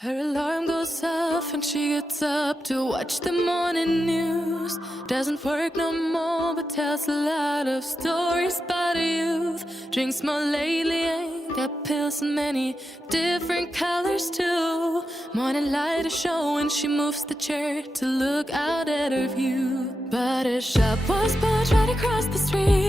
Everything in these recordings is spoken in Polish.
Her alarm goes off and she gets up to watch the morning news. Doesn't work no more, but tells a lot of stories about her youth. Drinks more lately, ain't got pills in many different colors too. Morning light is showing, she moves the chair to look out at her view. But a shop was built right across the street,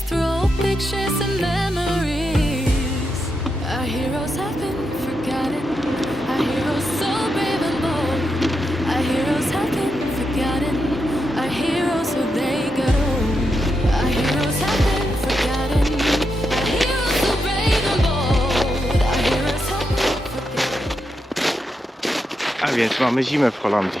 więc mamy zimę w Holandii.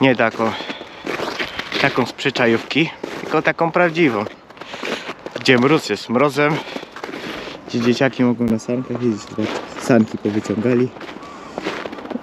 Nie taką, taką z przyczajówki, tylko taką prawdziwą. Gdzie mróz jest mrozem, gdzie dzieciaki mogą na sankach jeździć, sanki powyciągali.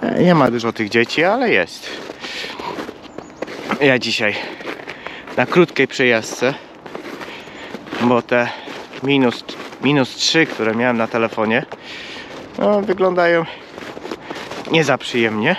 E, Nie ma dużo tych dzieci, ale jest. Ja dzisiaj na krótkiej przejażdżce, bo te minus, minus 3, które miałem na telefonie, no, wyglądają nie za przyjemnie.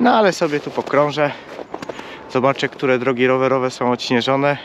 No ale sobie tu pokrążę. Zobaczę, które drogi rowerowe są odśnieżone.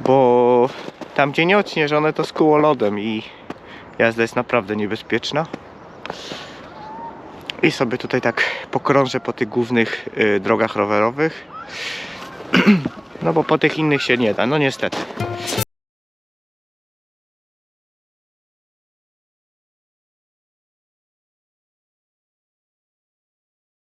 Bo tam, gdzie nie odśnieżone, to skóło lodem i jazda jest naprawdę niebezpieczna. I sobie tutaj tak pokrążę po tych głównych y, drogach rowerowych. No bo po tych innych się nie da, no niestety.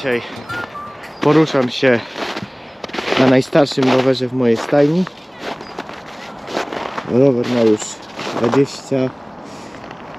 Dzisiaj poruszam się na najstarszym rowerze w mojej stajni. Rower ma już 20.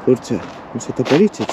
Kurczę, muszę to policzyć.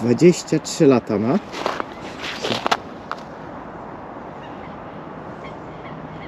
23 lata ma.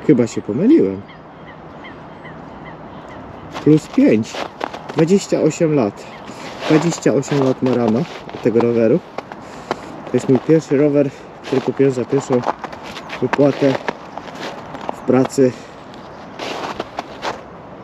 Chyba się pomyliłem. Plus 5. 28 lat. 28 lat ma rano tego roweru. To jest mój pierwszy rower, który kupiłem za pierwszą wypłatę w pracy.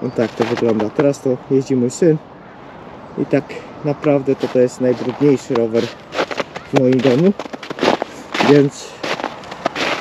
No tak to wygląda. Teraz to jeździ mój syn. I tak naprawdę to, to jest najbrudniejszy rower w moim domu. Więc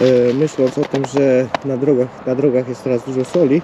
e, myśląc o tym, że na drogach, na drogach jest teraz dużo soli,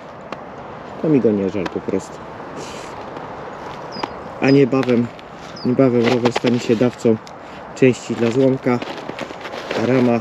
to mi go nie żal po prostu. A niebawem, niebawem rower stanie się dawcą części dla złomka. Ta rama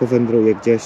powędruje gdzieś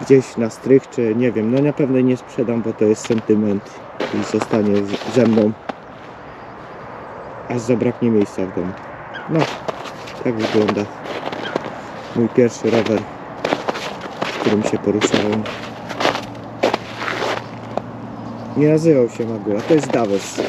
gdzieś na strych, czy nie wiem, no na pewno nie sprzedam, bo to jest sentyment i zostanie ze mną aż zabraknie miejsca w domu. No, tak wygląda mój pierwszy rower, którym się poruszałem. Nie nazywał się Magura, to jest Davos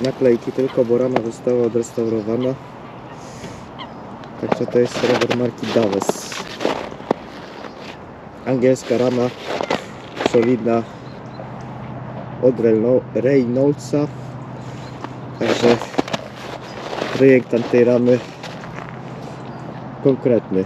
naklejki tylko, bo rama została odrestaurowana. Także to jest rower marki Daves. Angielska rama, solidna od Reyno- Reynoldsa. Także projektant tej ramy konkretny.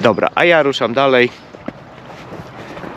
Dobra, a ja ruszam dalej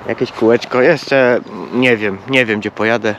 jakieś kółeczko. Jeszcze nie wiem, nie wiem gdzie pojadę.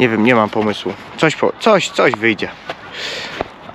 Nie wiem, nie mam pomysłu. Coś, po, coś, coś wyjdzie.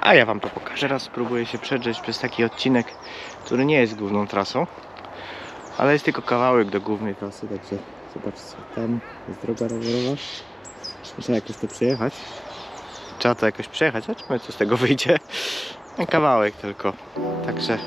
A ja wam to pokażę. Raz spróbuję się przedrzeć przez taki odcinek, który nie jest główną trasą, ale jest tylko kawałek do głównej trasy, także zobaczcie, tam jest droga rowerowa. Muszę jakoś to przejechać. Trzeba to jakoś przejechać, zobaczmy co z tego wyjdzie. Kawałek tylko. Także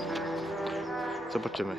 zobaczymy.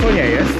Łatwo nie jest.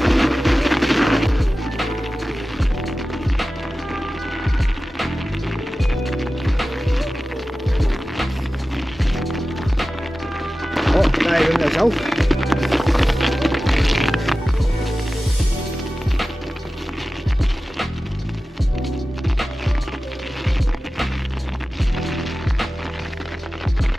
O, tutaj bym leżał.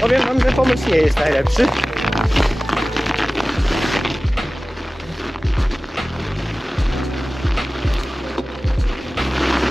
Powiem wam, że pomysł nie jest najlepszy.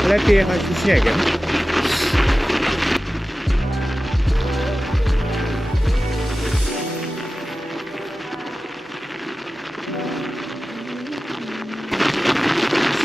Lepiej jechać tu śniegiem.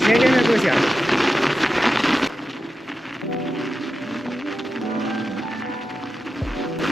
Śniegiem jakoś jadę.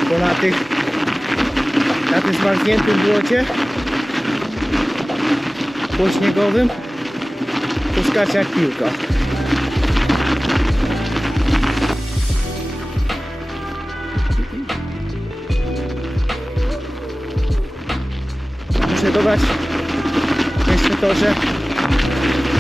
Bo na tych na tym zmarzniętym błocie śniegowym to skacze jak piłka. Dodać jeszcze to, że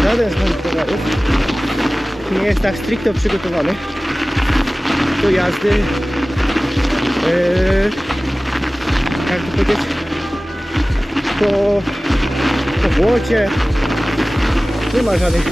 żaden z moich towarów nie jest tak stricte przygotowany do jazdy yy, jak to powiedzieć po, po błocie. Nie ma żadnych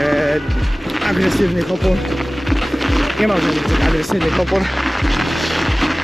e, agresywnych opon. Nie ma żadnych agresywnych opon.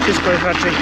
Wszystko jest raczej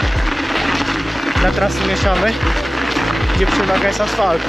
na trasy mieszamy gdzie przewaga jest asfaltu.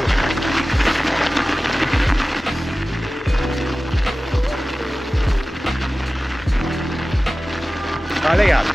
Ale jadę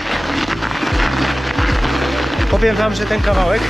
powiem wam, że ten kawałek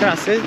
trasy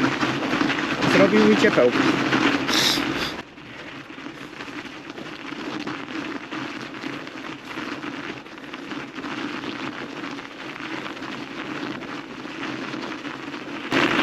zrobił mi ciepełkę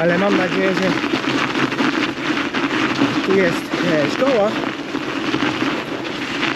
ale mam nadzieję, że tu jest e, szkoła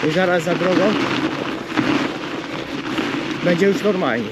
i zaraz za drogą będzie już normalnie.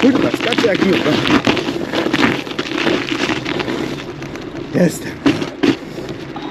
Kurwa, skacze jak piłka. Jestem.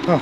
O.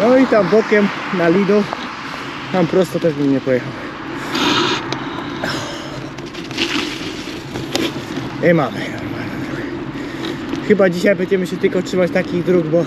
No i tam bokiem na Lido. Tam prosto też bym nie pojechał. I mamy. Chyba dzisiaj będziemy się tylko trzymać takich dróg, bo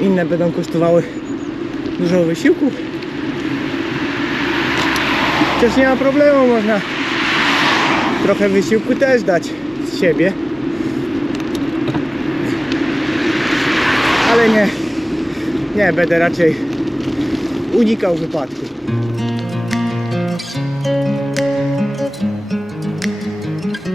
inne będą kosztowały dużo wysiłku. Chociaż nie ma problemu, można trochę wysiłku też dać z siebie. Ale nie, nie, będę raczej unikał wypadku.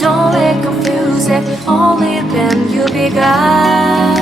Don't let confuse it. Only then you'll be God.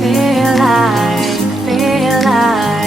Feel like, feel like,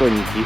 koniki.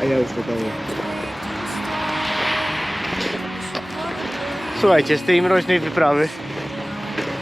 A ja już do domu. Słuchajcie, z tej mroźnej wyprawy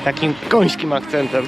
takim końskim akcentem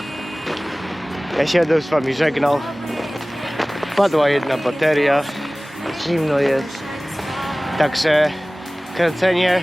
ja się będę z wami żegnał. Padła jedna bateria, zimno jest. Także kręcenie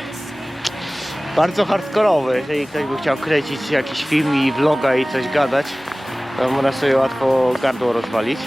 bardzo hardkorowe. Jeżeli ktoś by chciał kręcić jakiś film i vloga i coś gadać, to można sobie łatwo gardło rozwalić.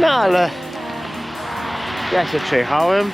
No ale ja się przejechałem.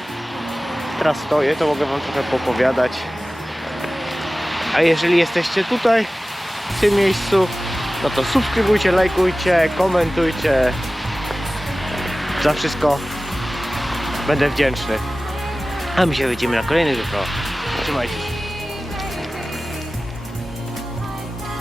Teraz stoję, to mogę wam trochę popowiadać. A jeżeli jesteście tutaj, w tym miejscu, no to subskrybujcie, lajkujcie, komentujcie. Za wszystko będę wdzięczny. A my się widzimy na kolejnych wyprawach. Trzymajcie się.